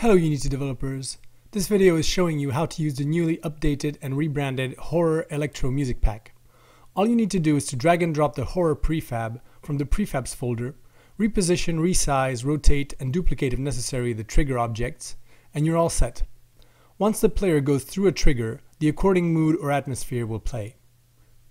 Hello Unity developers. This video is showing you how to use the newly updated and rebranded Horror Electro Music Pack. All you need to do is to drag and drop the Horror prefab from the prefabs folder, reposition, resize, rotate, and duplicate if necessary the trigger objects, and you're all set. Once the player goes through a trigger, the according mood or atmosphere will play.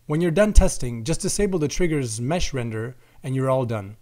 When you're done testing, just disable the trigger's mesh render and you're all done.